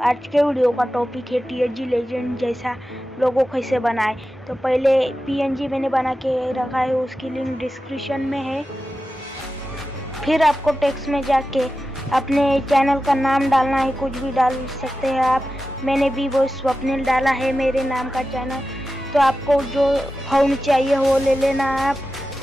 आज के वीडियो का टॉपिक है टी लेजेंड जैसा लोगो कैसे बनाए। तो पहले पीएनजी मैंने बना के रखा है, उसकी लिंक डिस्क्रिप्शन में है। फिर आपको टेक्स्ट में जाके अपने चैनल का नाम डालना है, कुछ भी डाल सकते हैं आप। मैंने भी वो स्वप्निल डाला है, मेरे नाम का चैनल तो आपको जो फ़ोन चाहिए वो ले लेना आप।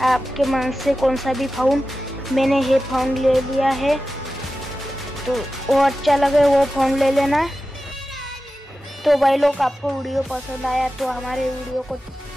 आपके मन से कौन सा भी फ़ोन मैंने ये फ़ोन ले लिया है। तो वो अच्छा लगे, वो फ़ोन ले लेना। तो भाई लोग, आपको वीडियो पसंद आया तो हमारे वीडियो को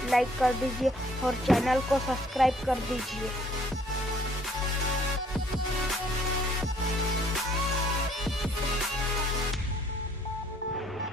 लाइक कर दीजिए और चैनल को सब्सक्राइब कर दीजिए।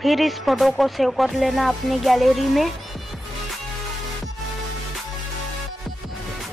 फिर इस फ़ोटो को सेव कर लेना अपनी गैलरी में।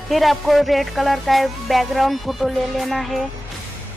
फिर आपको रेड कलर का बैकग्राउंड फ़ोटो ले लेना है।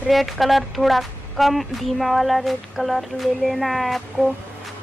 रेड कलर थोड़ा कम धीमा वाला रेड कलर ले लेना है आपको।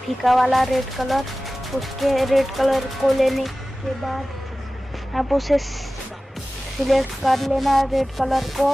फीका वाला रेड कलर उसके रेड कलर को लेने के बाद आप उसे सिलेक्ट कर लेना रेड कलर को।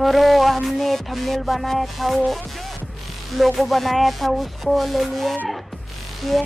और वो हमने थंबनेल बनाया था, वो लोगो बनाया था, उसको ले लिए। ये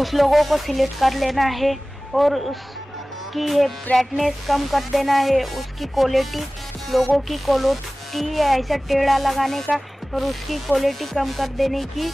उस लोगों को सिलेक्ट कर लेना है और उसकी ये ब्राइटनेस कम कर देना है। उसकी क्वालिटी लोगों की क्वालिटी ऐसा टेढ़ा लगाने का और उसकी क्वालिटी कम कर देने की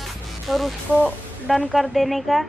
और उसको डन कर देने का।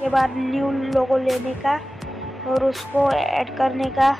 के बाद न्यू लोगो लेने का और उसको ऐड करने का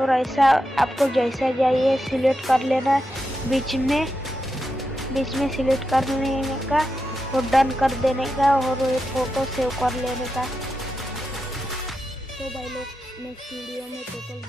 और ऐसा आपको जैसा चाहिए सिलेक्ट कर लेना बीच में। बीच में सिलेक्ट कर लेने का और डन कर देने का और ये फ़ोटो सेव कर लेने का। तो भाई लोग नेक्स्ट वीडियो में टोटल